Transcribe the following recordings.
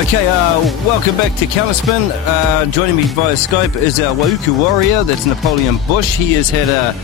Okay, uh, welcome back to Counterspin. Uh, joining me via Skype is our Waiuku warrior, that's Napoleon Busch. He has had a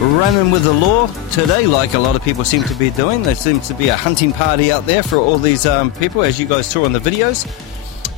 run-in with the law today, like a lot of people seem to be doing. There seems to be a hunting party out there for all these um, people, as you guys saw in the videos.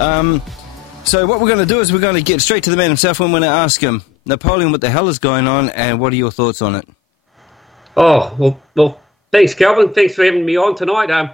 Um, so what we're going to do is we're going to get straight to the man himself and we're going to ask him, Napoleon, what the hell is going on and what are your thoughts on it? Oh, well, well thanks, Calvin. Thanks for having me on tonight. Um,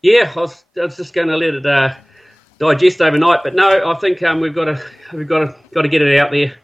yeah, I was, I was just going to let it uh, digest overnight, but no, I think um, we've got to we've got to got to get it out there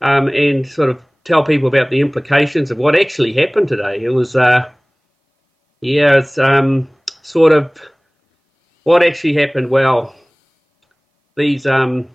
um, and sort of tell people about the implications of what actually happened today. It was, uh, yeah, it's um, sort of what actually happened. Well, these, um,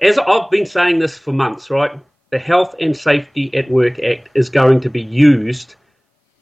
as I've been saying this for months, right? The Health and Safety at Work Act is going to be used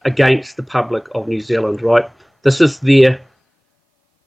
against the public of New Zealand, right? This is their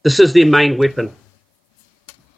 this is their main weapon,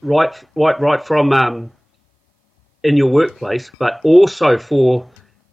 right? Right, right from um, in your workplace, but also for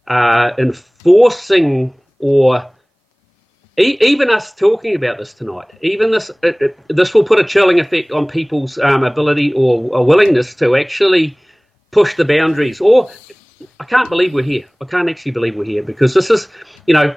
uh, enforcing or e- even us talking about this tonight, even this it, it, this will put a chilling effect on people's um, ability or, willingness to actually push the boundaries. Or I can't believe we're here. I can't actually believe we're here because this is, you know.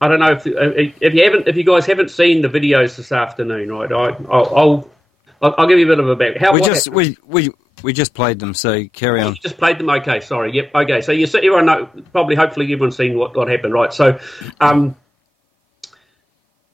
I don't know if if you haven't if you guys haven't seen the videos this afternoon, right? I, I'll, I'll give you a bit of a back. How we just we, we we just played them, so carry on. You just played them. Okay, sorry. Yep. Okay. So you see, everyone know probably, hopefully, everyone's seen what, what happened, right? So, um,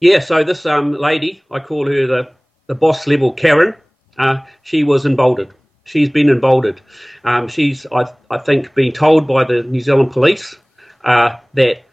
yeah. So this um lady, I call her the the boss level Karen. Uh, she was emboldened. She's been emboldened. Um, she's, I, I think, been told by the New Zealand Police uh, that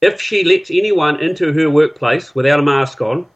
if she lets anyone into her workplace without a mask on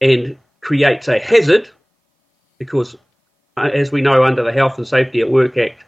and creates a hazard, because uh, as we know under the Health and Safety at Work Act,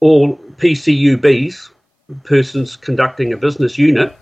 all PCUBs, persons conducting a business unit,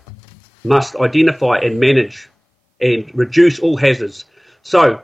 must identify and manage and reduce all hazards. So,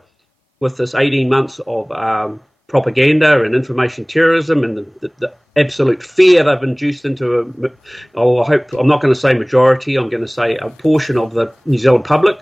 with this 18 months of um, propaganda and information terrorism and the, the, the, absolute fear they've induced into a, oh, I hope I'm not going to say majority, I'm going to say a portion of the New Zealand public.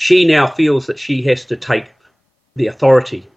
She now feels that she has to take the authority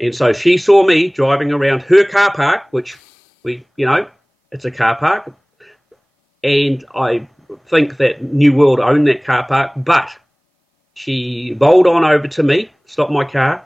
and so she saw me driving around her car park, which we, you know, it's a car park. And I think that New World owned that car park, but she bowled on over to me, stopped my car,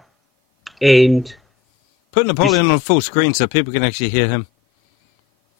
and. Put Napoleon on full screen so people can actually hear him.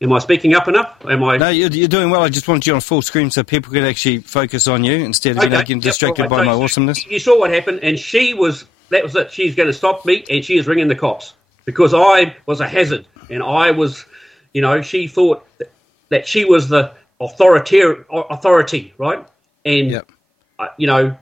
Am I speaking up enough? Am I? No, you're, you're doing well. I just wanted you on full screen so people could actually focus on you instead of okay. you know, getting distracted right. by so my awesomeness. You saw what happened, and she was that was it. She's going to stop me, and she is ringing the cops because I was a hazard, and I was, you know, she thought that, that she was the authority, authority, right? And yep. uh, you know,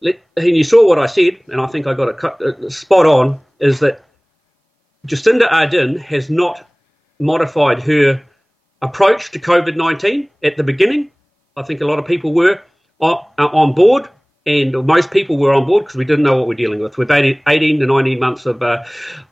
let, and you saw what I said, and I think I got it cut, uh, spot on. Is that Jacinda Ardern has not modified her approach to COVID nineteen at the beginning. I think a lot of people were on, uh, on board and most people were on board because we didn't know what we're dealing with. We've had 18 to 19 months of, uh,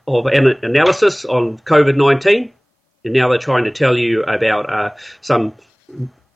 of analysis on COVID 19, and now they're trying to tell you about uh, some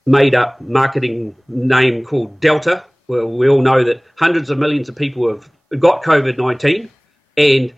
made up marketing name called Delta. Well, we all know that hundreds of millions of people have got COVID 19, and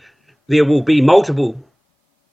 there will be multiple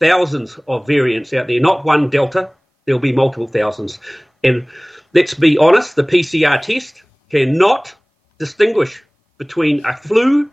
thousands of variants out there, not one Delta, there'll be multiple thousands. And let's be honest, the PCR test cannot distinguish between a flu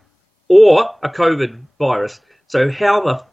or a COVID virus. So how the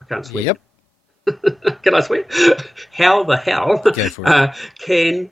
I can't swear. Yep. can I swear? how the hell uh, can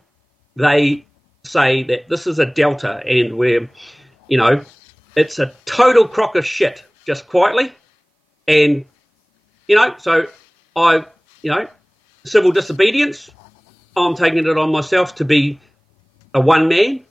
they say that this is a delta and we're, you know, it's a total crock of shit, just quietly, and you know, so I, you know, civil disobedience. I'm taking it on myself to be a one man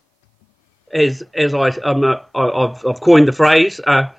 as as I um, uh, I've, I've coined the phrase, uh,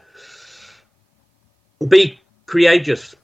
be courageous.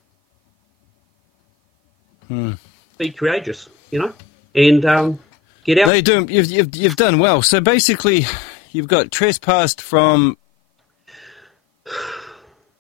Hmm. Be courageous, you know, and um, get out. They do. You've, you've you've done well. So basically, you've got trespassed from.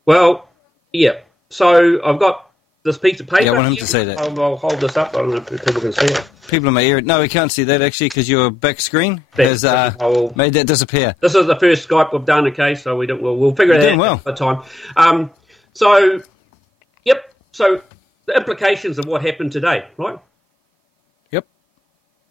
Well, yeah. So I've got this piece of paper. Yeah, I want him to say that. I'll, I'll hold this up. I don't know if people can see it. People in my ear. No, we can't see that actually because your back screen Back has uh, will- made that disappear. This is the first Skype we've done. Okay, so we don't. We'll, we'll figure You're it out well. at the time. Um, so, yep. So the implications of what happened today, right? Yep.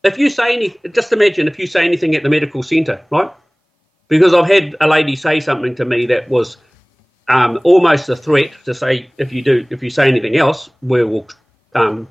if you say any, just imagine if you say anything at the medical centre, right? Because I've had a lady say something to me that was um, almost a threat to say if you do, if you say anything else, we will, um,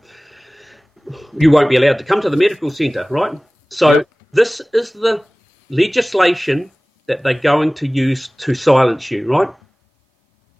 you won't be allowed to come to the medical centre, right? So this is the legislation that they're going to use to silence you, right?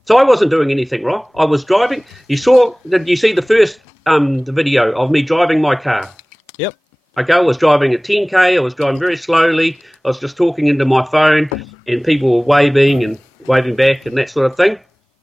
So I wasn't doing anything wrong. I was driving. You saw? Did you see the first um, the video of me driving my car? Yep. Okay, I was driving at 10k. I was driving very slowly. I was just talking into my phone, and people were waving and waving back and that sort of thing.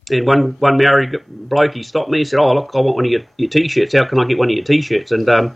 And one one Maori bloke he stopped me and said, "Oh look, I want one of your, your t-shirts. How can I get one of your t-shirts?" And um,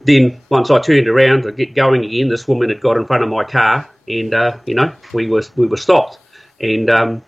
then once I turned around to get going again, this woman had got in front of my car, and uh, you know we were we were stopped. And um,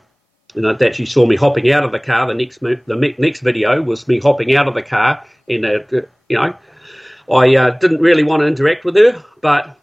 you know that she saw me hopping out of the car. The next the next video was me hopping out of the car, and uh, you know I uh, didn't really want to interact with her, but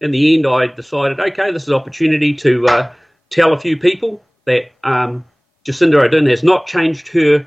in the end, I decided, okay, this is an opportunity to uh, tell a few people that um, Jacinda Ardern has not changed her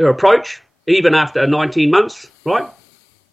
her approach even after 19 months, right?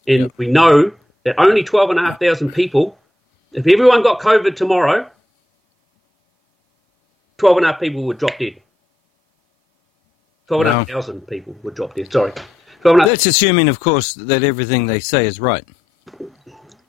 And we know that only 12,500 people, if everyone got COVID tomorrow, 12,500 people would drop dead. 12,500 people would drop dead, sorry. 12,500 That's assuming, of course, that everything they say is right.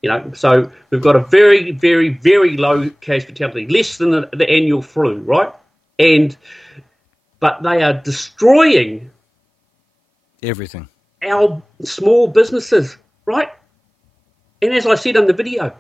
You know, so we've got a very, very, very low case fatality, less than the, the annual flu, right? And but they are destroying Everything. our small businesses, right? And as I said in the video,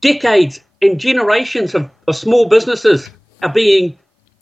decades and generations of, of small businesses are being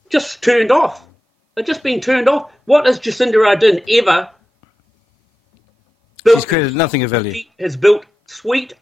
just turned off. They're just being turned off. What has Jacinda Ardern ever built? She's created nothing of value. She has built sweet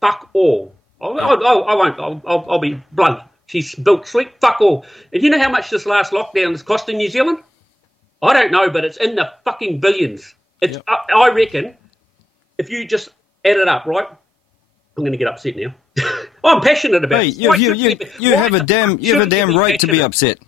fuck all. I, I, I, I won't. I'll, I'll, I'll be blunt. She's built sweet fuck all. And you know how much this last lockdown is costing New Zealand? I don't know, but it's in the fucking billions. It's. Yep. I, I reckon if you just add it up, right? I'm going to get upset now. I'm passionate about. Hey, it. you, you, you, be- you have a damn you have a damn right to be upset.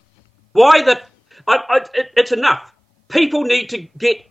Why the? I, I, it, it's enough. People need to get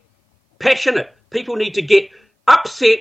passionate. People need to get upset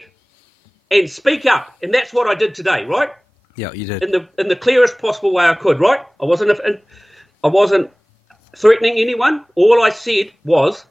and speak up, and that's what I did today, right? Yeah, you did. In the in the clearest possible way I could, right? I wasn't I wasn't threatening anyone. All I said was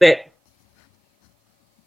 that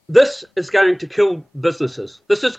this is going to kill businesses. This is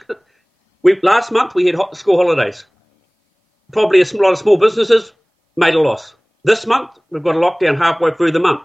we last month we had ho- school holidays. Probably a lot of small businesses made a loss. This month we've got a lockdown halfway through the month.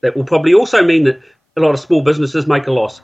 That will probably also mean that a lot of small businesses make a loss.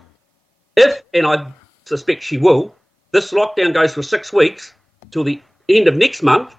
If and I suspect she will, this lockdown goes for six weeks till the end of next month.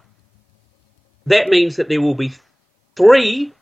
That means that there will be three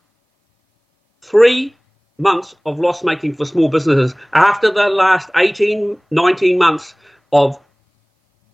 three months of loss making for small businesses after the last 18 19 months of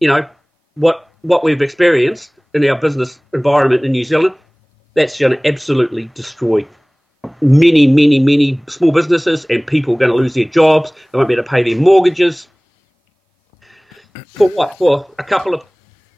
you know what what we've experienced in our business environment in New Zealand. That's going to absolutely destroy many many many small businesses and people are going to lose their jobs. They won't be able to pay their mortgages for what for a couple of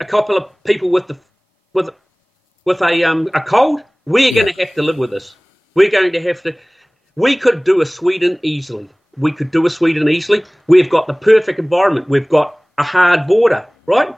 a couple of people with the with with a um a cold we're going to have to live with this we're going to have to we could do a Sweden easily. We could do a Sweden easily. We've got the perfect environment. We've got a hard border, right?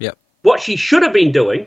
Yep. What she should have been doing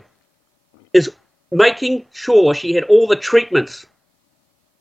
is making sure she had all the treatments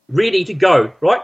ready to go, right?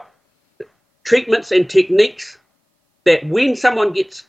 Treatments and techniques that when someone gets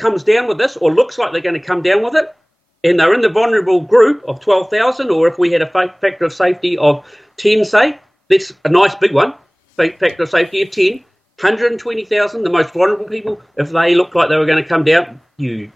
comes down with this or looks like they're going to come down with it, and they're in the vulnerable group of 12,000, or if we had a factor of safety of 10, say, that's a nice big one, factor of safety of 10, 120,000, the most vulnerable people, if they look like they were going to come down, you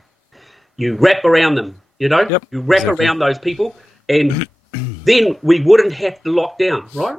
you wrap around them, you know? Yep, you wrap exactly. around those people, and then we wouldn't have to lock down, right?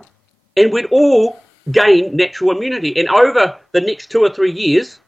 And we'd all gain natural immunity. And over the next two or three years,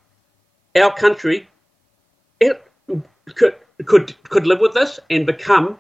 our country it could could could live with this and become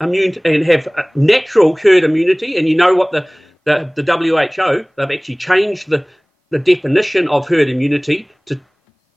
immune and have natural herd immunity. And you know what the the, the WHO, they've actually changed the, the definition of herd immunity to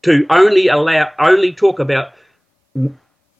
to only allow only talk about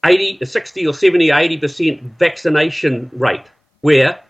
80, 60 or 70, 80 percent vaccination rate, where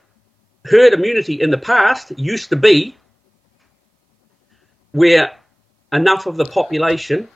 herd immunity in the past used to be where enough of the population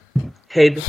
had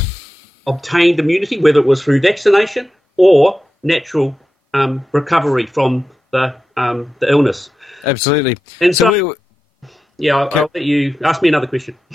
obtained immunity, whether it was through vaccination or natural um, recovery from the um, the illness. Absolutely. And so, so we, yeah, I'll, I'll, let you ask me another question.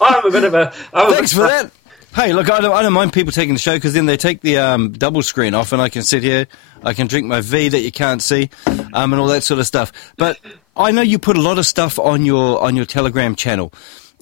I'm a bit of a. I'm Thanks a for that. Hey, look, I don't, I don't mind people taking the show because then they take the um, double screen off and I can sit here, I can drink my V that you can't see, um, and all that sort of stuff. But I know you put a lot of stuff on your on your Telegram channel,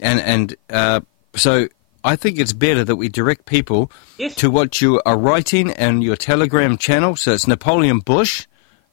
and and uh, so I think it's better that we direct people yes. to what you are writing and your Telegram channel. So it's Napoleon Busch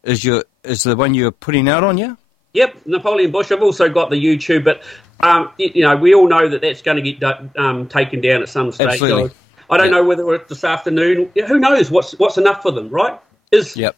is your is the one you're putting out on you. Yep, Napoleon Busch. I've also got the YouTube, but um, you know we all know that that's going to get um, taken down at some stage. Absolutely. I don't yep. know whether it's this afternoon. Who knows what's what's enough for them, right? Is yep.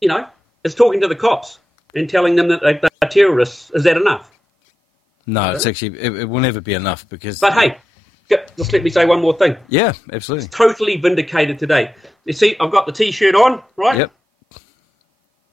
you know, is talking to the cops and telling them that they're terrorists. Is that enough? No, it's actually it, it will never be enough because. But hey, just let me say one more thing. Yeah, absolutely. It's totally vindicated today. You see, I've got the T-shirt on, right? Yep.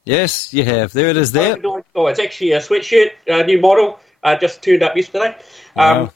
Yes, you have. There it is. There. Oh, it's actually a sweatshirt, a new model, uh, just turned up yesterday. Um,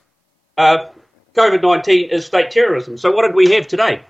uh, COVID nineteen is state terrorism. So what did we have today?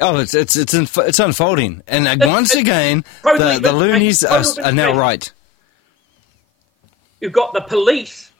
Oh, it's it's it's it's unfolding, and uh, once again, the, the loonies are, are now right. You've got the police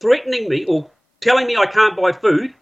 threatening me or telling me I can't buy food.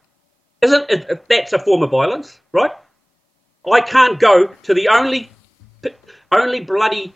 Isn't it, that's a form of violence, right? I can't go to the only only bloody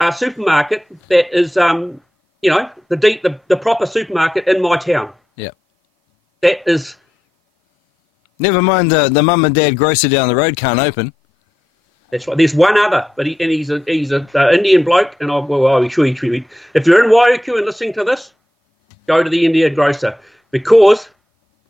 uh, supermarket that is, um, you know, the, deep, the the proper supermarket in my town. Yeah, that is. Never mind the the mum and dad grocer down the road can't open. That's right. There's one other, but he, and he's a he's a uh, Indian bloke, and I well, I'm sure he, if you're in Waiuku and listening to this, go to the Indian grocer because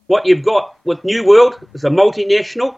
what you've got with New World is a multinational.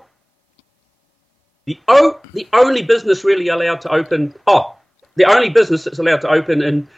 The o- the only business really allowed to open. Oh, the only business that's allowed to open in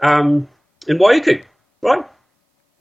um, in Waiuku, right?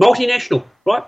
Multinational, right?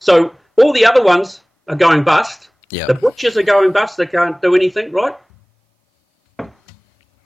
So all the other ones are going bust. Yeah. The butchers are going bust. They can't do anything, right?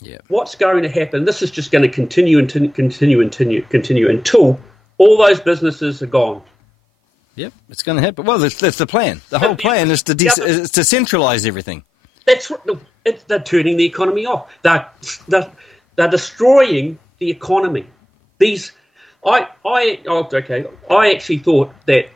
Yeah. What's going to happen? This is just going to continue and continue and continue, continue until all those businesses are gone. Yep, it's going to happen. Well, that's, that's the plan. The whole plan is to de- is to centralize everything. That's it's, they're turning the economy off. They're, they're, they're destroying the economy. These, I, I, oh, okay. I actually thought that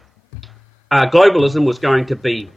uh, globalism was going to be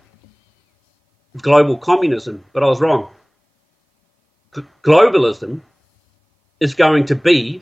global communism, but I was wrong. G- globalism is going to be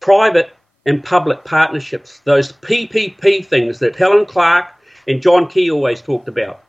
private and public partnerships, those PPP things that Helen Clark and John Key always talked about.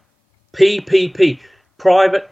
PPP, private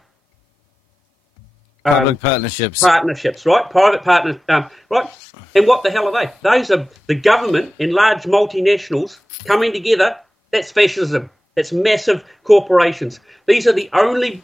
public um, partnerships. Partnerships, right? Private partners, um, right? And what the hell are they? Those are the government and large multinationals coming together. That's fascism. It's massive corporations. These are the only.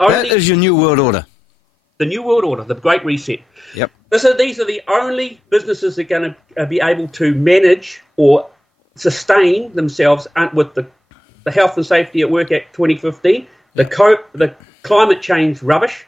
only that is your new world order. The new world order, the Great Reset. Yep. So these are the only businesses that are going to uh, be able to manage or sustain themselves with the, the Health and Safety at Work Act 2015, the, co- the climate change rubbish,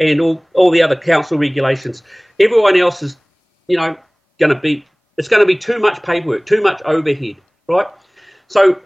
and all, all the other council regulations. Everyone else is, you know, going to be, it's going to be too much paperwork, too much overhead, right? So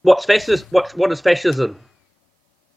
what's fascist, what, what is fascism?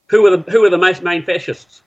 Who are the, who are the most main fascists?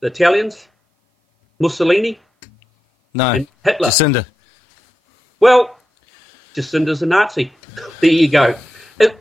The Italians? Mussolini? No. And Hitler. Jacinda. Well, Jacinda's a Nazi. There you go. If,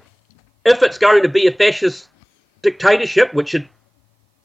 if it's going to be a fascist dictatorship, which it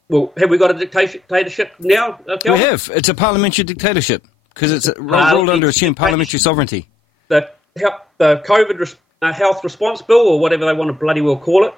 well, have we got a dictatorship now? Uh, we have. It's a parliamentary dictatorship because it's ruled under assumed parliamentary sovereignty. The the COVID res, uh, health response bill, or whatever they want to bloody well call it,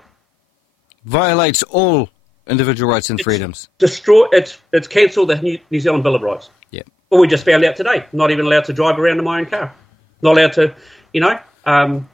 violates all individual rights and it's freedoms. Destroy. It's it's cancelled the New, New Zealand Bill of Rights. Yeah. Well, we just found out today. Not even allowed to drive around in my own car. Not allowed to, you know, um,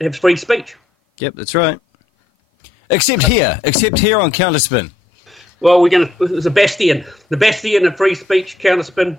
have free speech. Yep, that's right. Except here. Except here on Counterspin. well, we're going to. It's a bastion, the bastion of free speech, counterspin.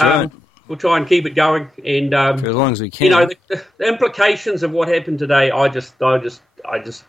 Um, right. We'll try and keep it going, and um, For as long as we can. you know the, the implications of what happened today. I just, I just, I just.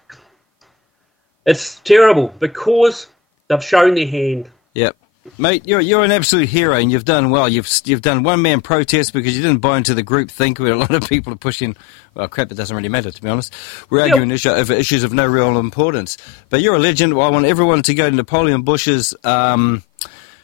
It's terrible because they've shown their hand. Yep. Mate, you're you're an absolute hero, and you've done well. You've you've done one man protest because you didn't buy into the group think where a lot of people are pushing. Well, crap, it doesn't really matter to be honest. We're arguing issue, over issues of no real importance. But you're a legend. I want everyone to go to Napoleon Busch's um,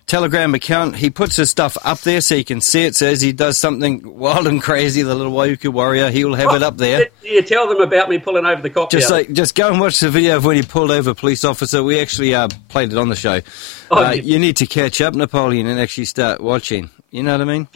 Telegram account. He puts his stuff up there so you can see it. So as he does something wild and crazy, the little Waiuku warrior, he will have it up there. You tell them about me pulling over the cop. Just like, just go and watch the video of when he pulled over a police officer. We actually uh, played it on the show. Oh, uh, yeah. You need to catch up, Napoleon, and actually start watching. You know what I mean?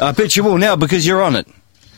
I bet you will now because you're on it.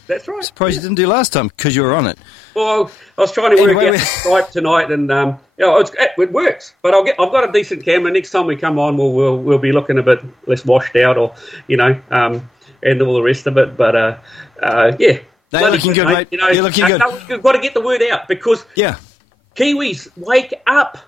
That's right. Surprised you didn't do last time because you were on it. Well, I was trying to work Anyway, out Skype tonight, and um, you know, it works. But I'll get, I've got a decent camera. Next time we come on, we'll we'll, we'll be looking a bit less washed out, or you know, um, and all the rest of it. But uh, uh, yeah, No, you're looking good, mate. You know, You're looking uh, good. no, we've got to get the word out because Yeah. Kiwis wake up.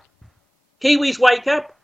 Kiwis wake up.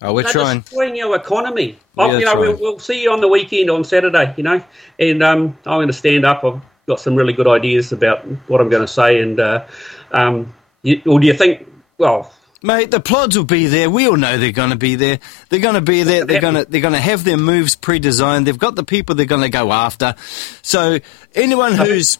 Oh, we're They're trying. destroying our economy. We oh, you know, we'll, we'll see you on the weekend on Saturday. You know, and um, I'm going to stand up. I've got some really good ideas about what I'm going to say. And uh, um, you, or do you think? Well, Mate, the plods will be there. We all know they're going to be there. They're going to be there. They're going to they're going to have their moves pre-designed. They've got the people they're going to go after. So anyone who's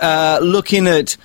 uh, looking at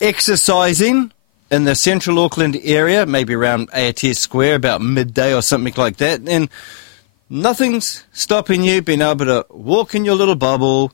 exercising in the central Auckland area, maybe around Aotea Square, about midday or something like that, then nothing's stopping you being able to walk in your little bubble,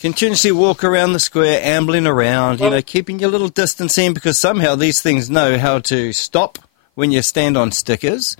continuously walk around the square, ambling around, you know, keeping your little distance in because somehow these things know how to stop when you stand on stickers.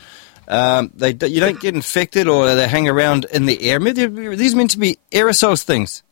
Um, they you don't get infected or they hang around in the air. These are meant to be aerosols things.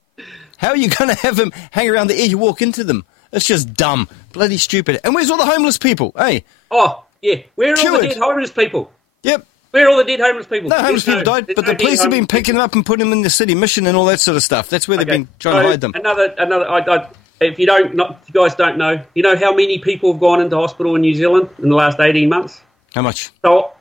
How are you going to have them hang around the air? You walk into them. It's just dumb, bloody stupid. And where's all the homeless people? Hey, oh yeah, where are all the dead homeless people? yep, Where are all the dead homeless people? no homeless There's people died, but no the police have been picking them up and putting them in the city mission and all that sort of stuff. That's where they've Okay, been trying to hide them. Another, another. I, I, if you don't, not, if you guys don't know, you know how many people have gone into hospital in New Zealand in the last eighteen months? How much? So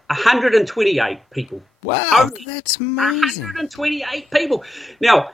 128 people. Wow, Only that's amazing. 128 people. Now,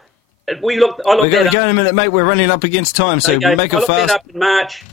we looked. I looked We've got to go in a minute, mate. We're running up against time, so Okay, make I it fast. up in March.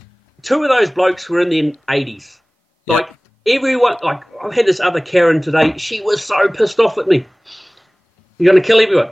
Two of those blokes were in their 80s. Yeah. Like everyone, like I had this other Karen today. She was so pissed off at me. You're going to kill everyone.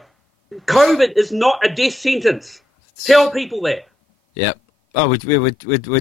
COVID is not a death sentence. Tell people that. Yep. Oh, we we we we. we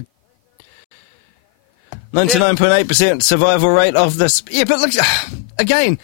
99.8% survival rate of this. Yeah, but look, again,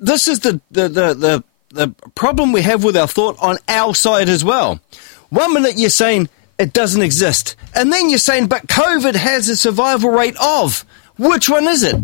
this is the, the, the, the, the problem we have with our thought on our side as well. One minute you're saying it doesn't exist, and then you're saying, but COVID has a survival rate of. Which one is it?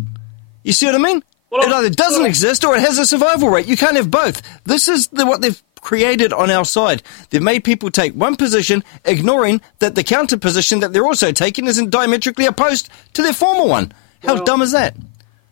You see what I mean? Well, it either doesn't well- exist or it has a survival rate. You can't have both. This is the, what they've created on our side. They've made people take one position, ignoring that the counter position that they're also taking isn't diametrically opposed to their former one. How Well- dumb is that?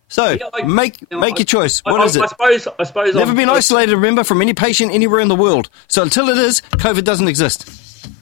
So Yeah, I- make you know, make I- your choice. What I, is I suppose. I suppose. Never I'm- been isolated, remember, from any patient anywhere in the world. So until it is, COVID doesn't exist.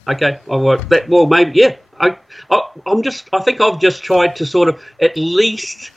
Okay, I work that. Well, maybe yeah. I, I, I'm just. I think I've just tried to sort of at least,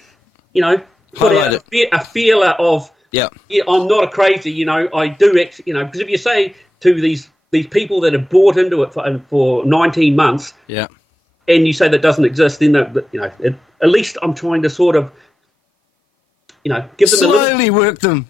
you know, put Highlight out a, it. fe- a feeler of. Yeah. Yeah, I'm not a crazy. You know, I do. Ex, you know, because if you say to these these people that have bought into it for, for 19 months, Yeah. and you say that doesn't exist, then that, you know, at least I'm trying to sort of, you know, give them a little. Slowly work them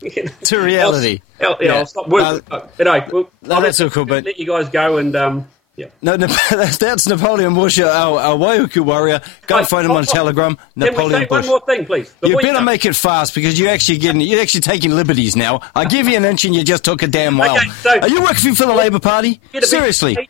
to reality. I'll, yeah, Yeah. I'll stop working. Uh, but no, well, no, I'll that's let- all cool, but- let you guys go and um, yeah. No, no that's, Napoleon Busch, our, our Waiuku warrior. Go Hey, find him on oh, Telegram. Can we Napoleon say one more thing, please? You better make it fast because you're actually getting you're actually taking liberties now. I give you an inch and you just took a damn while. Okay, so- Are you working for the Labour Party? Get a bit Seriously?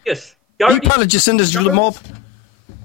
Are you part of Jacinda's mob?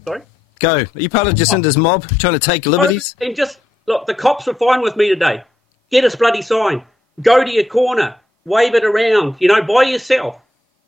Sorry. Go. Are you part of Jacinda's mob trying to take liberties? And just look, the cops were fine with me today. Get us bloody sign. Go to your corner. Wave it around. You know, by yourself.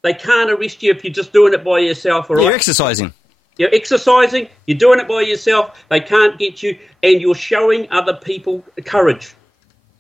They can't arrest you if you're just doing it by yourself. All right. You're exercising. You're exercising. You're doing it by yourself. They can't get you, and you're showing other people courage.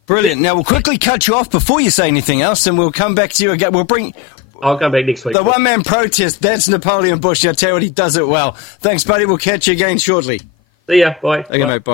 Brilliant. Now we'll quickly cut you off before you say anything else, and we'll come back to you again. We'll bring I'll come back next week. the one man protest. That's Napoleon Bush. I tell you what, he does it well. Thanks, buddy. We'll catch you again shortly. See ya. Bye. Okay, Bye. mate. Bye.